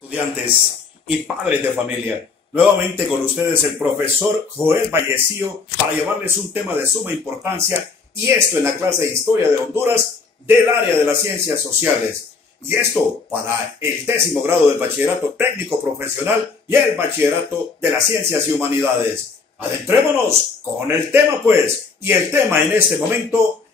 estudiantes y padres de familia. Nuevamente con ustedes el profesor Joel Vallecillo para llevarles un tema de suma importancia y esto en la clase de Historia de Honduras del área de las ciencias sociales. Y esto para el décimo grado del bachillerato técnico profesional y el bachillerato de las ciencias y humanidades. Adentrémonos con el tema pues. Y el tema en este momento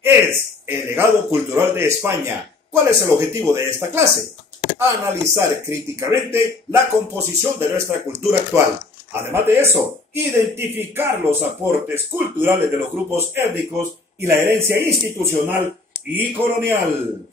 es el legado cultural de España. ¿Cuál es el objetivo de esta clase? Analizar críticamente la composición de nuestra cultura actual. Además de eso, identificar los aportes culturales de los grupos étnicos y la herencia institucional y colonial.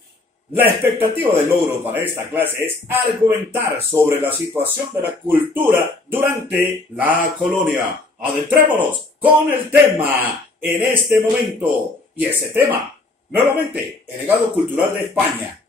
La expectativa de logro para esta clase es argumentar sobre la situación de la cultura durante la colonia. Adentrémonos con el tema en este momento. Y ese tema, nuevamente, el legado cultural de España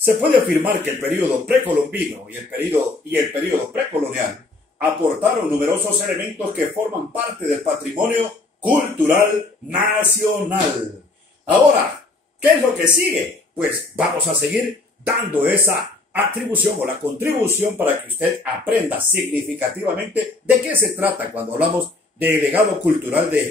se puede afirmar que el periodo precolombino y el periodo, y el periodo precolonial aportaron numerosos elementos que forman parte del patrimonio cultural nacional. Ahora, ¿qué es lo que sigue? Pues vamos a seguir dando esa atribución o la contribución para que usted aprenda significativamente de qué se trata cuando hablamos del legado cultural de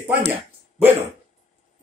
España. Bueno,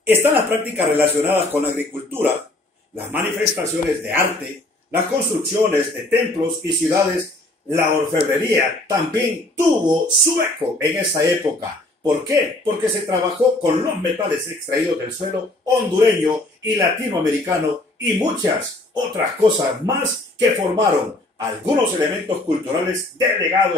están las prácticas relacionadas con la agricultura, las manifestaciones de arte, las construcciones de templos y ciudades, la orfebrería también tuvo su eco en esa época. ¿Por qué? Porque se trabajó con los metales extraídos del suelo hondureño y latinoamericano y muchas otras cosas más que formaron algunos elementos culturales del legado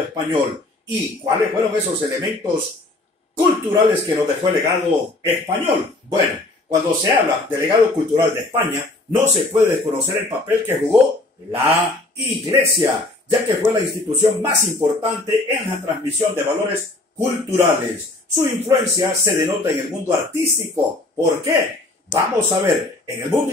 español. ¿Y cuáles fueron esos elementos culturales que nos dejó el legado español? Bueno, cuando se habla del legado cultural de España, no se puede desconocer el papel que jugó la Iglesia, ya que fue la institución más importante en la transmisión de valores culturales. Su influencia se denota en el mundo artístico. ¿Por qué? Vamos a ver, en el mundo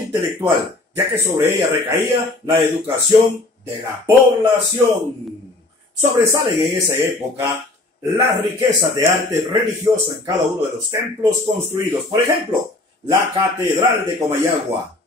intelectual, ya que sobre ella recaía la educación de la población. Sobresalen en esa época las riquezas de arte religioso en cada uno de los templos construidos. Por ejemplo, la Catedral de Comayagua,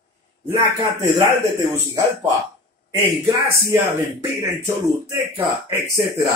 la Catedral de Tegucigalpa, en Gracia, Lempira, en Choluteca, etc.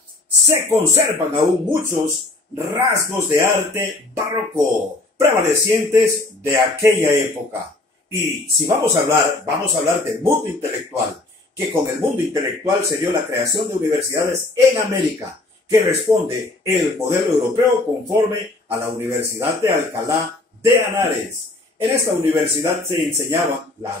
Se conservan aún muchos rasgos de arte barroco prevalecientes de aquella época. Y si vamos a hablar, vamos a hablar del mundo intelectual, que con el mundo intelectual se dio la creación de universidades en América, que responde el modelo europeo conforme a la Universidad de Alcalá de Anares. En esta universidad se enseñaba la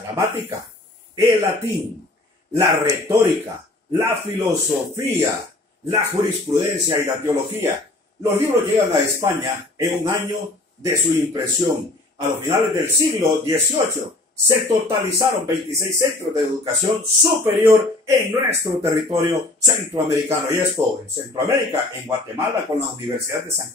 gramática, el latín, la retórica, la filosofía, la jurisprudencia y la teología. Los libros llegan a España en un año de su impresión. A los finales del siglo XVIII se totalizaron 26 centros de educación superior en nuestro territorio centroamericano. Y esto en Centroamérica, en Guatemala, con la Universidad de San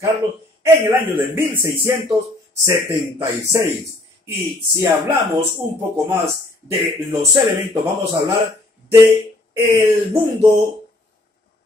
Carlos, en el año de 1600 76. Y si hablamos un poco más de los elementos, vamos a hablar de el mundo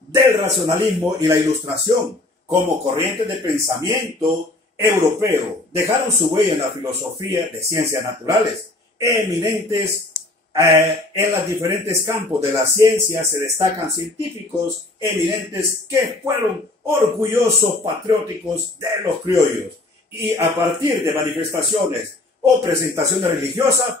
del racionalismo y la ilustración como corrientes de pensamiento europeo. Dejaron su huella en la filosofía de ciencias naturales, eminentes eh, en los diferentes campos de la ciencia se destacan científicos eminentes que fueron orgullosos patrióticos de los criollos y a partir de manifestaciones o presentaciones religiosas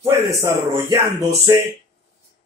fue desarrollándose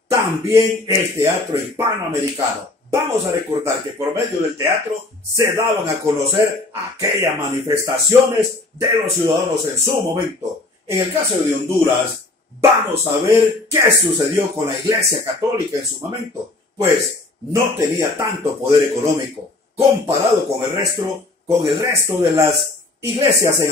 también el teatro hispanoamericano. Vamos a recordar que por medio del teatro se daban a conocer aquellas manifestaciones de los ciudadanos en su momento. En el caso de Honduras, vamos a ver qué sucedió con la Iglesia Católica en su momento, pues no tenía tanto poder económico comparado con el resto, con el resto de las iglesias en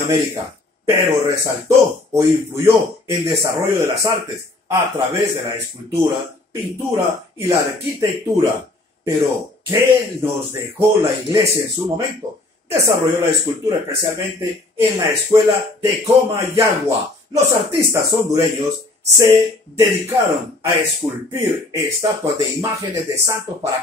América, pero resaltó o influyó el desarrollo de las artes a través de la escultura, pintura y la arquitectura. Pero, ¿qué nos dejó la iglesia en su momento? Desarrolló la escultura especialmente en la escuela de Comayagua. Los artistas hondureños se dedicaron a esculpir estatuas de imágenes de santos para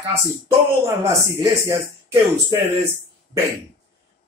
casi todas las iglesias que ustedes ven.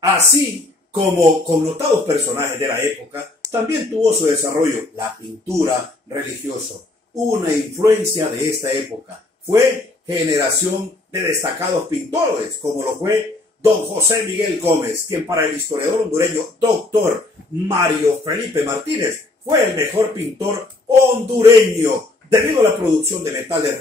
Así como connotados personajes de la época, también tuvo su desarrollo la pintura religiosa, una influencia de esta época. fue generación de destacados pintores, como lo fue don José Miguel Gómez, quien para el historiador hondureño doctor Mario Felipe Martínez fue el mejor pintor hondureño debido a la producción de metales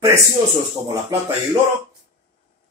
preciosos como la plata y el oro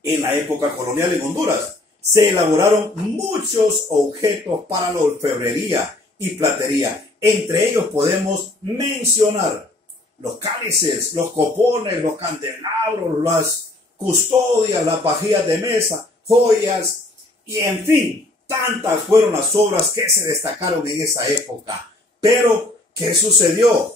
en la época colonial en Honduras. Se elaboraron muchos objetos para la orfebrería y platería. Entre ellos podemos mencionar los cálices, los copones, los candelabros, las custodias, las vajillas de mesa, joyas y en fin, tantas fueron las obras que se destacaron en esa época. Pero, ¿qué sucedió?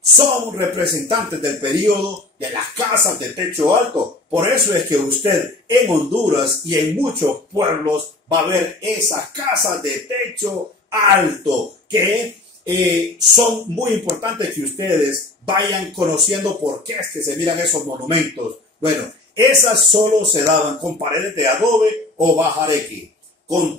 Son representantes del periodo de las casas de techo alto. Por eso es que usted en Honduras y en muchos pueblos va a ver esas casas de techo alto que eh, son muy importantes que ustedes vayan conociendo por qué es que se miran esos monumentos. Bueno, esas solo se daban con paredes de adobe o bajareque, con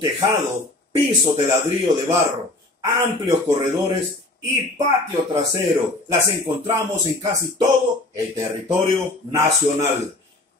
tejado, pisos de ladrillo de barro, amplios corredores y patio trasero. Las encontramos en casi todo el territorio nacional.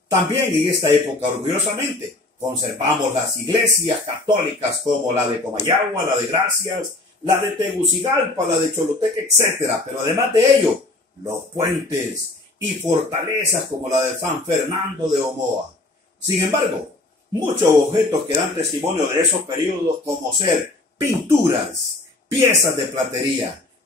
También en esta época, orgullosamente, conservamos las iglesias católicas como la de Comayagua, la de Gracias, la de Tegucigalpa, la de Choluteca, etc. Pero además de ello, los puentes, y fortalezas como la de San Fernando de Omoa. Sin embargo, muchos objetos que dan testimonio de esos periodos, como ser pinturas, piezas de platería,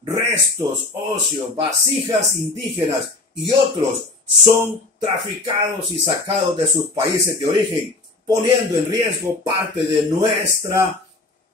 restos óseos, vasijas indígenas y otros, son traficados y sacados de sus países de origen, poniendo en riesgo parte de nuestra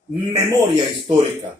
memoria histórica.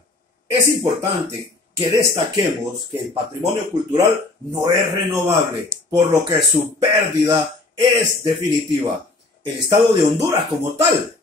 Es importante que destaquemos que el patrimonio cultural no es renovable, por lo que su pérdida es definitiva. El Estado de Honduras como tal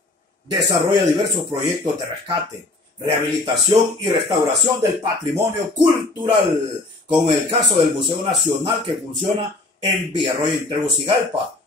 desarrolla diversos proyectos de rescate, rehabilitación y restauración del patrimonio cultural, como el caso del Museo Nacional que funciona en Villarroya, en Tegucigalpa,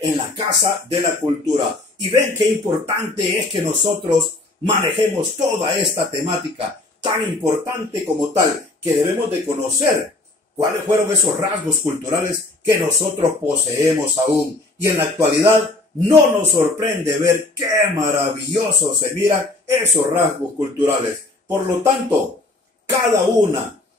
en la Casa de la Cultura. Y ven qué importante es que nosotros manejemos toda esta temática tan importante como tal que debemos de conocer cuáles fueron esos rasgos culturales que nosotros poseemos aún. Y en la actualidad no nos sorprende ver qué maravilloso se miran esos rasgos culturales. Por lo tanto, cada una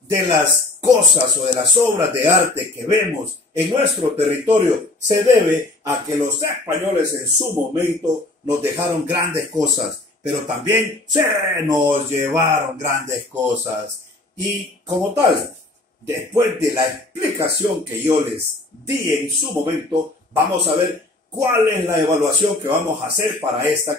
de las cosas o de las obras de arte que vemos en nuestro territorio se debe a que los españoles en su momento nos dejaron grandes cosas pero también se nos llevaron grandes cosas. Y como tal, después de la explicación que yo les di en su momento, vamos a ver cuál es la evaluación que vamos a hacer para esta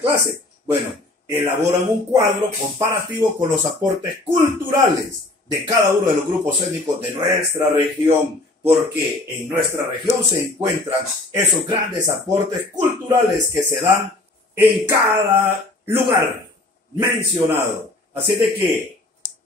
clase. Bueno, elaboran un cuadro comparativo con los aportes culturales de cada uno de los grupos étnicos de nuestra región, porque en nuestra región se encuentran esos grandes aportes culturales que se dan en cada lugar mencionado. Así de que,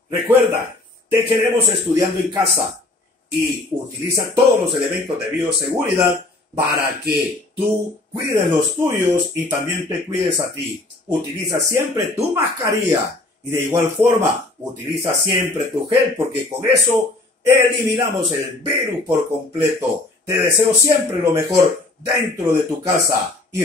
recuerda, te queremos estudiando en casa y utiliza todos los elementos de bioseguridad para que tú cuides los tuyos y también te cuides a ti. Utiliza siempre tu mascarilla y de igual forma utiliza siempre tu gel porque con eso eliminamos el virus por completo. Te deseo siempre lo mejor dentro de tu casa y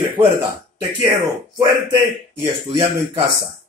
recuerda, te quiero fuerte y estudiando en casa.